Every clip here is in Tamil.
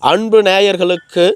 அன்பு நேயர்களுக்கு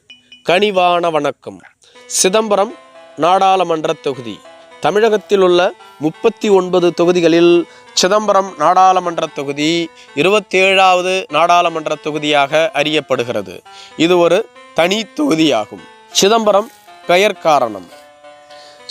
கனிவான வணக்கம். சிதம்பரம் நாடாளுமன்ற தொகுதி. தமிழகத்தில் உள்ள முப்பத்தி ஒன்பது தொகுதிகளில் சிதம்பரம் நாடாளுமன்ற தொகுதி இருபத்தேழாவது நாடாளுமன்ற தொகுதியாக அறியப்படுகிறது. இது ஒரு தனி தொகுதியாகும். சிதம்பரம் பெயர் காரணம்.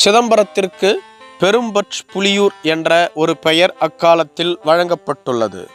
சிதம்பரத்திற்கு பெரும்பற் புலியூர் என்ற ஒரு பெயர் அக்காலத்தில் வழங்கப்பட்டுள்ளது.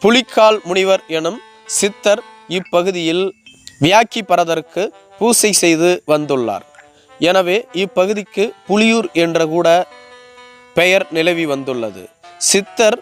புலிக்கால் முனிவர் எனும் சித்தர் இப்பகுதியில் வியாக்கி பரதற்கு பூசை செய்து வந்துள்ளார். எனவே இப்பகுதிக்கு புலியூர் என்ற கூட பெயர் நிலவி வந்துள்ளது. சித்தர்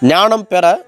ஞானம் பெற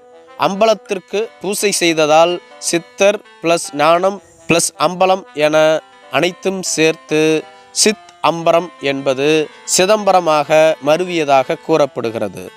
அம்பலத்திற்கு பூசை செய்ததால் சித்தர் ப்ளஸ் ஞானம் ப்ளஸ் அம்பலம் என அனைத்தும் சேர்த்து சித் அம்பரம் என்பது சிதம்பரமாக மருவியதாக கூறப்படுகிறது.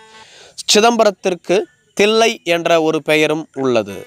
சிதம்பரத்திற்கு தில்லை என்ற ஒரு பெயரும் உள்ளது.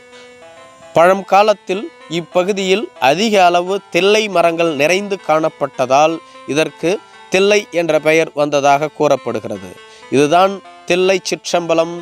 பழங்காலத்தில் இப்பகுதியில் அதிக அளவு தில்லை மரங்கள் நிறைந்து காணப்பட்டதால் இதற்கு தில்லை என்ற பெயர் வந்ததாக கூறப்படுகிறது. இதுதான் தில்லை சிற்றம்பலம்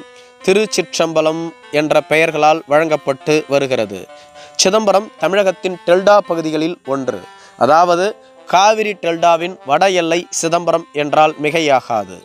திருச்சிற்றம்பலம் என்ற பெயர்களால் வழங்கப்பட்டு வருகிறது. சிதம்பரம் தமிழகத்தின் டெல்டா பகுதிகளில் ஒன்று. அதாவது காவிரி டெல்டாவின் வட எல்லை சிதம்பரம் என்றால் மிகையாகாது.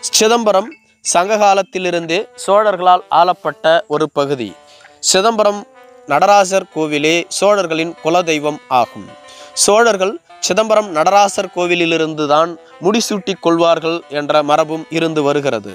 சிதம்பரம் சங்ககாலத்திலிருந்து சோழர்களால் ஆளப்பட்ட ஒரு பகுதி. சிதம்பரம் நடராசர் கோவிலே சோழர்களின் குலதெய்வம் ஆகும். சோழர்கள் சிதம்பரம் நடராசர் கோவிலிலிருந்து தான் முடிசூட்டிக் கொள்வார்கள் என்ற மரபும் இருந்து வருகிறது.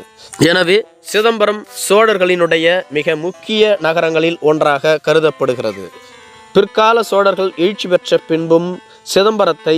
எனவே சிதம்பரம் சோழர்களினுடைய மிக முக்கிய நகரங்களில் ஒன்றாக கருதப்படுகிறது. பிற்கால சோழர்கள் எழுச்சி பெற்ற பின்பும் சிதம்பரத்தை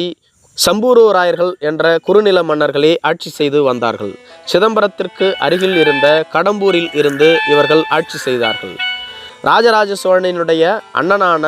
சம்பூரூராயர்கள் என்ற குறுநில மன்னர்களே ஆட்சி செய்து வந்தார்கள். சிதம்பரத்திற்கு அருகில் இருந்த கடம்பூரில் இருந்து இவர்கள் ஆட்சி செய்தார்கள். ராஜராஜ சோழனினுடைய அண்ணனான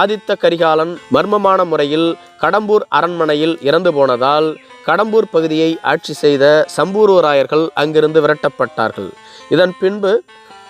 ஆதித்த கரிகாலன் மர்மமான முறையில் கடம்பூர் அரண்மனையில் இறந்து போனதால் கடம்பூர் பகுதியை ஆட்சி செய்த சம்பூரூராயர்கள் அங்கிருந்து விரட்டப்பட்டார்கள். இதன் பின்பு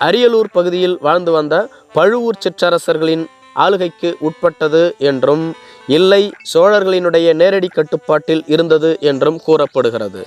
அரியலூர் பகுதியில் வாழ்ந்து வந்த பழுவூர் சிற்றரசர்களின் ஆளுகைக்கு உட்பட்டது என்றும் இல்லை சோழர்களினுடைய நேரடி கட்டுப்பாட்டில் இருந்தது என்றும் கூறப்படுகிறது.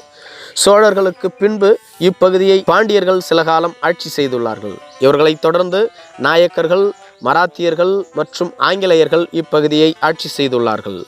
சோழர்களுக்கு பின்பு இப்பகுதியை பாண்டியர்கள் சில காலம் ஆட்சி செய்துள்ளார்கள். இவர்களைத் தொடர்ந்து நாயக்கர்கள் மராத்தியர்கள் மற்றும் ஆங்கிலேயர்கள் இப்பகுதியை ஆட்சி செய்துள்ளார்கள்.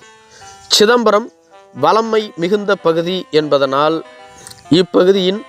சிதம்பரம் வளமை மிகுந்த பகுதி என்பதனால் இப்பகுதியின்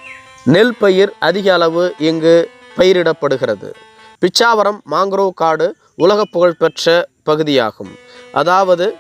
நெல் பயிர் அதிக அளவு இங்கு பயிரிடப்படுகிறது. பிச்சாவரம் மாங்க்ரோவ் காடு உலக புகழ்பெற்ற பகுதியாகும். அதாவது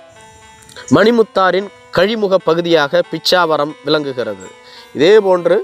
மணிமுத்தாரின் கழிமுக பகுதியாக பிச்சாவரம் விளங்குகிறது. இதேபோன்று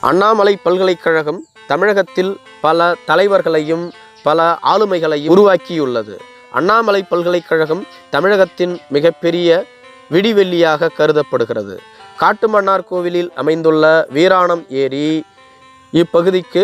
அண்ணாமலை பல்கலைக்கழகம் தமிழகத்தில் பல தலைவர்களையும் பல ஆளுமைகளையும் உருவாக்கியுள்ளது. அண்ணாமலை பல்கலைக்கழகம் தமிழகத்தின் மிகப்பெரிய விடிவெள்ளியாக கருதப்படுகிறது. காட்டுமன்னார் கோவிலில் அமைந்துள்ள வீராணம் ஏரி இப்பகுதிக்கு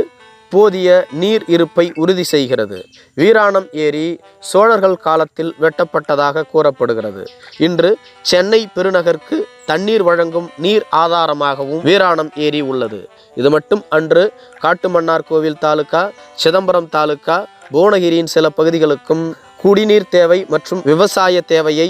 போதிய நீர் இருப்பை உறுதி செய்கிறது. வீராணம் ஏரி சோழர்கள் காலத்தில் வெட்டப்பட்டதாக கூறப்படுகிறது. இன்று சென்னை பெருநகருக்கு தண்ணீர் வழங்கும் நீர் ஆதாரமாகவும் வீராணம் ஏரி உள்ளது. இது மட்டும் அன்று காட்டுமன்னார் கோவில் தாலுகா சிதம்பரம் தாலுகா புவனகிரியின் சில பகுதிகளுக்கும் குடிநீர் தேவை மற்றும் விவசாய தேவையை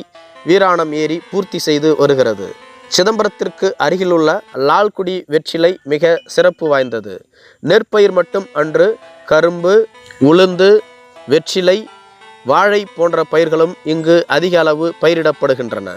வீராணம் ஏரி பூர்த்தி செய்து வருகிறது. சிதம்பரத்திற்கு அருகிலுள்ள லால்குடி வெற்றிலை மிக சிறப்பு வாய்ந்தது. நெற்பயிர் மட்டும் அன்று கரும்பு உளுந்து வெற்றிலை வாழை போன்ற பயிர்களும் இங்கு அதிக அளவு பயிரிடப்படுகின்றன.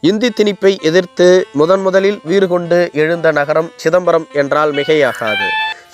இந்தி திணிப்பை எதிர்த்து முதன் முதலில் வீறு கொண்டு எழுந்த நகரம் சிதம்பரம் என்றால் மிகையாகாது.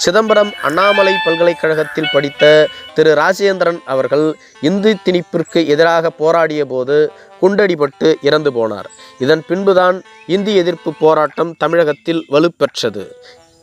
சிதம்பரம் அண்ணாமலை பல்கலைக்கழகத்தில் படித்த திரு ராஜேந்திரன் அவர்கள் இந்து திணிப்பிற்கு எதிராக போராடிய போது குண்டடிபட்டு இறந்து போனார். இதன் பின்புதான் இந்தி எதிர்ப்பு போராட்டம் தமிழகத்தில் வலுப்பெற்றது.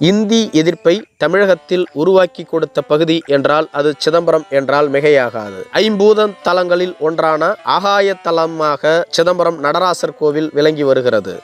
இந்தி எதிர்ப்பை தமிழகத்தில் உருவாக்கி கொடுத்த பகுதி என்றால் அது சிதம்பரம் என்றால் மிகையாகாது. ஐம்பூதன் தலங்களில் ஒன்றான ஆகாய தலமாக சிதம்பரம் நடராசர் கோவில் விளங்கி வருகிறது.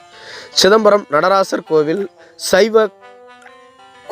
சிதம்பரம் நடராசர் கோவில் சைவ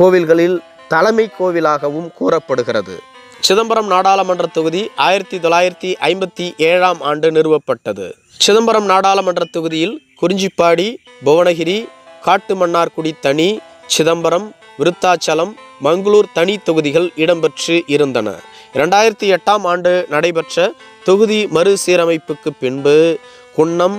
கோவில்களில் தலைமை கோவிலாகவும் கூறப்படுகிறது. சிதம்பரம் நாடாளுமன்ற தொகுதி ஆயிரத்தி தொள்ளாயிரத்தி ஐம்பத்தி ஏழாம் ஆண்டு நிறுவப்பட்டது. சிதம்பரம் நாடாளுமன்ற தொகுதியில் குறிஞ்சிப்பாடி புவனகிரி காட்டுமன்னார்குடி தனி சிதம்பரம் விருத்தாச்சலம் மங்களூர் தனி தொகுதிகள் இடம்பெற்று இருந்தன. இரண்டாயிரத்தி எட்டாம் ஆண்டு நடைபெற்ற தொகுதி மறுசீரமைப்புக்கு பின்பு குன்னம்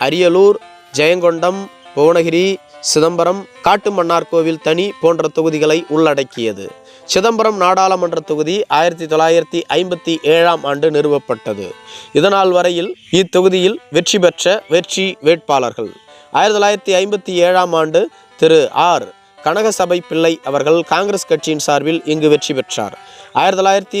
அரியலூர் ஜெயங்கொண்டம் புவனகிரி சிதம்பரம் காட்டுமன்னார்கோவில் தனி போன்ற தொகுதிகளை உள்ளடக்கியது. சிதம்பரம் நாடாளுமன்ற தொகுதி ஆயிரத்தி தொள்ளாயிரத்தி ஐம்பத்தி ஏழாம் ஆண்டு நிறுவப்பட்டது. இதனால் வரையில் இத்தொகுதியில் வெற்றி பெற்ற வெற்றி வேட்பாளர்கள். ஆயிரத்தி தொள்ளாயிரத்தி ஐம்பத்தி ஏழாம் ஆண்டு திரு ஆர். கனகசபை பிள்ளை அவர்கள் காங்கிரஸ் கட்சியின் சார்பில் இங்கு வெற்றி பெற்றார். ஆயிரத்தி தொள்ளாயிரத்தி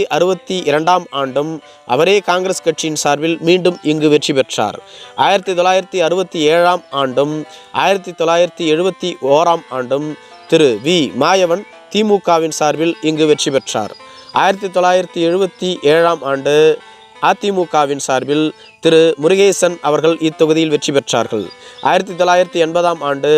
அறுபத்தி இரண்டாம் ஆண்டும் அவரே காங்கிரஸ் கட்சியின் சார்பில் மீண்டும் இங்கு வெற்றி பெற்றார். ஆயிரத்தி தொள்ளாயிரத்தி அறுபத்தி ஏழாம் ஆண்டும் ஆயிரத்தி தொள்ளாயிரத்தி எழுபத்தி ஓராம் ஆண்டும் திரு வி. மாயவன் திமுகவின் சார்பில் இங்கு வெற்றி பெற்றார். ஆயிரத்தி தொள்ளாயிரத்தி எழுபத்தி ஏழாம் ஆண்டு அதிமுகவின் சார்பில் திரு முருகேசன் அவர்கள் இத்தொகுதியில் வெற்றி பெற்றார்கள். ஆயிரத்தி தொள்ளாயிரத்தி எண்பதாம் ஆண்டு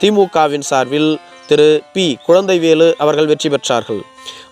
திமுகவின் சார்பில் திரு பி. குழந்தைவேலு அவர்கள் வெற்றி பெற்றார்கள்.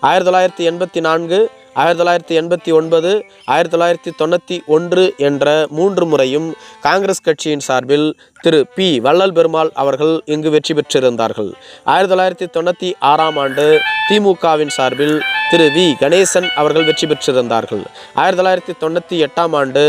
ஆயிரத்தி தொள்ளாயிரத்தி எண்பத்தி நான்கு ஆயிரத்தி தொள்ளாயிரத்தி எண்பத்தி ஒன்பது ஆயிரத்தி தொள்ளாயிரத்தி தொண்ணூற்றி ஒன்று என்ற மூன்று முறையும் காங்கிரஸ் கட்சியின் சார்பில் திரு பி. வள்ளல் பெருமாள் அவர்கள் இங்கு வெற்றி பெற்றிருந்தார்கள். ஆயிரத்தி தொள்ளாயிரத்தி தொண்ணூற்றி ஆறாம் ஆண்டு திமுகவின் சார்பில் திரு வி. கணேசன் அவர்கள் வெற்றி பெற்றிருந்தார்கள். ஆயிரத்தி தொள்ளாயிரத்தி தொண்ணூற்றி எட்டாம் ஆண்டு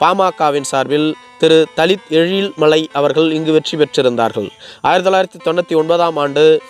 பாமகவின் சார்பில் திரு தலித் எழில்மலை அவர்கள் இங்கு வெற்றி பெற்றிருந்தார்கள். ஆயிரத்தி தொள்ளாயிரத்தி தொண்ணூற்றி ஒன்பதாம் ஆண்டு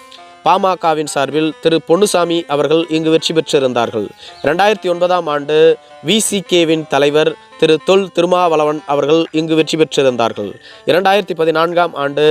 பாமகவின் சார்பில் திரு பொன்னுசாமி அவர்கள் இங்கு வெற்றி பெற்றிருந்தார்கள். ரெண்டாயிரத்தி ஒன்பதாம் ஆண்டு விசிகேவின் தலைவர் திரு தொல் திருமாவளவன் அவர்கள் இங்கு வெற்றி பெற்றிருந்தார்கள். இரண்டாயிரத்தி பதினான்காம் ஆண்டு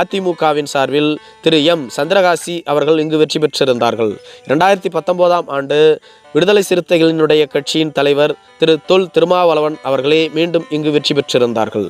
அதிமுகவின் சார்பில் திரு எம். சந்திரகாசி அவர்கள் இங்கு வெற்றி பெற்றிருந்தார்கள். இரண்டாயிரத்தி பத்தொன்பதாம் ஆண்டு விடுதலை சிறுத்தைகளினுடைய கட்சியின் தலைவர் திரு தொல் திருமாவளவன் அவர்களே மீண்டும் இங்கு வெற்றி பெற்றிருந்தார்கள்.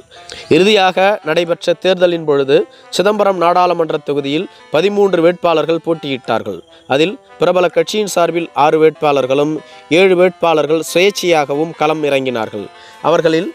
இறுதியாக நடைபெற்ற தேர்தலின் பொழுது சிதம்பரம் நாடாளுமன்ற தொகுதியில் பதிமூன்று வேட்பாளர்கள் போட்டியிட்டார்கள். அதில் பிரபல கட்சியின் சார்பில் ஆறு வேட்பாளர்களும் ஏழு வேட்பாளர்கள் சுயேட்சையாகவும் களம் இறங்கினார்கள். அவர்களில்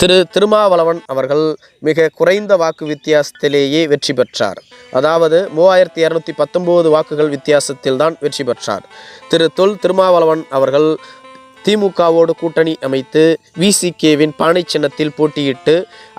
திரு திருமாவளவன் அவர்கள் மிக குறைந்த வாக்கு வித்தியாசத்திலேயே வெற்றி பெற்றார். அதாவது மூவாயிரத்தி இரநூத்தி பத்தொம்போது வாக்குகள் வித்தியாசத்தில்தான் வெற்றி பெற்றார். திரு தொல் திருமாவளவன் அவர்கள் திமுகவோடு கூட்டணி அமைத்து விசிகேவின் பானை சின்னத்தில் போட்டியிட்டு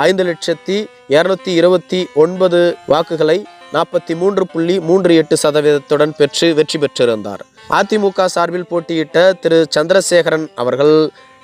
ஐந்து லட்சத்தி இரநூத்தி இருபத்தி ஒன்பது வாக்குகளை நாற்பத்தி மூன்று புள்ளி மூன்று எட்டு சதவீதத்துடன் பெற்று வெற்றி பெற்றிருந்தார். அதிமுக சார்பில் போட்டியிட்ட திரு சந்திரசேகரன் அவர்கள்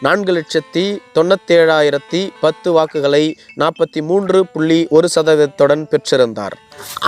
நான்கு லட்சத்தி தொண்ணூத்தேழாயிரத்தி பத்து வாக்குகளை நாற்பத்தி மூன்று புள்ளி ஒரு சதவீதத்துடன் பெற்றிருந்தார்.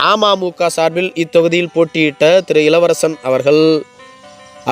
அமமுக சார்பில் இத்தொகுதியில் போட்டியிட்ட திரு இளவரசன் அவர்கள்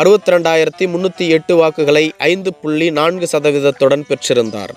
அறுபத்தி ரெண்டாயிரத்தி முந்நூற்றி எட்டு வாக்குகளை ஐந்து புள்ளி நான்கு சதவீதத்துடன் பெற்றிருந்தார்.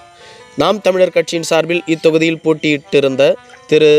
நாம் தமிழர் கட்சியின் சார்பில் இத்தொகுதியில் போட்டியிட்டிருந்த திரு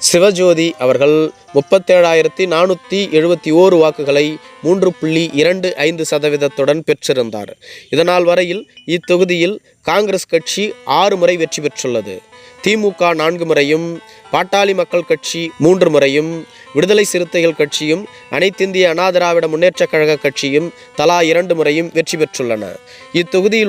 சிவஜோதி அவர்கள் முப்பத்தேழாயிரத்தி நானூற்றி எழுபத்தி ஓரு வாக்குகளை மூன்று புள்ளி இரண்டு ஐந்து சதவீதத்துடன் பெற்றிருந்தார். இதனால் வரையில் இத்தொகுதியில் காங்கிரஸ் கட்சி ஆறு முறை வெற்றி பெற்றுள்ளது. திமுக நான்கு முறையும் பாட்டாளி மக்கள் கட்சி மூன்று முறையும் விடுதலை சிறுத்தைகள் கட்சியும் அனைத்திந்திய அனாதிராவிட முன்னேற்றக் கழக கட்சியும் தலா இரண்டு முறையும் வெற்றி பெற்றுள்ளன. இத்தொகுதியில்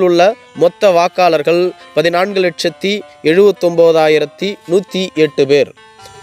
உள்ள மொத்த வாக்காளர்கள் பதினான்கு லட்சத்தி எழுபத்தொம்போதாயிரத்தி நூற்றி எட்டு பேர்.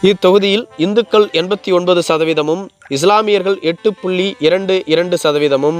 இத்தொகுதியில் இந்துக்கள் எண்பத்தி ஒன்பது சதவீதமும் இஸ்லாமியர்கள் எட்டு புள்ளி இரண்டு இரண்டு சதவீதமும்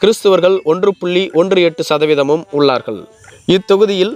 கிறிஸ்துவர்கள் ஒன்று புள்ளி ஒன்று எட்டு சதவீதமும் உள்ளார்கள். இத்தொகுதியில்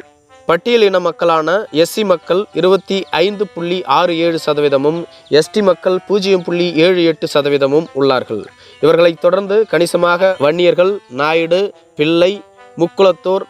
பட்டியலின மக்களான எஸ்சி மக்கள் இருபத்தி ஐந்து புள்ளி ஆறு ஏழு சதவீதமும் எஸ்டி மக்கள் பூஜ்ஜியம் புள்ளி ஏழு எட்டு சதவீதமும் உள்ளார்கள். இவர்களைத் தொடர்ந்து கணிசமாக வன்னியர்கள் நாயுடு பிள்ளை முக்குளத்தோர்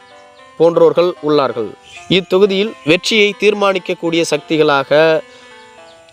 போன்றோர்கள் உள்ளார்கள். இத்தொகுதியில் வெற்றியை தீர்மானிக்கக்கூடிய சக்திகளாக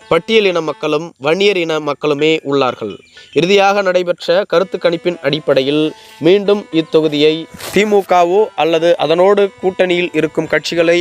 பட்டியல் இன மக்களும் வன்னியர் இன மக்களுமே உள்ளார்கள். இறுதியாக நடைபெற்ற கருத்து கணிப்பின் அடிப்படையில் மீண்டும் இத்தொகுதியை திமுகவோ அல்லது அதனோடு கூட்டணியில் இருக்கும் கட்சிகளை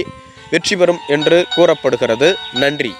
வெற்றி பெறும் என்று கூறப்படுகிறது. நன்றி.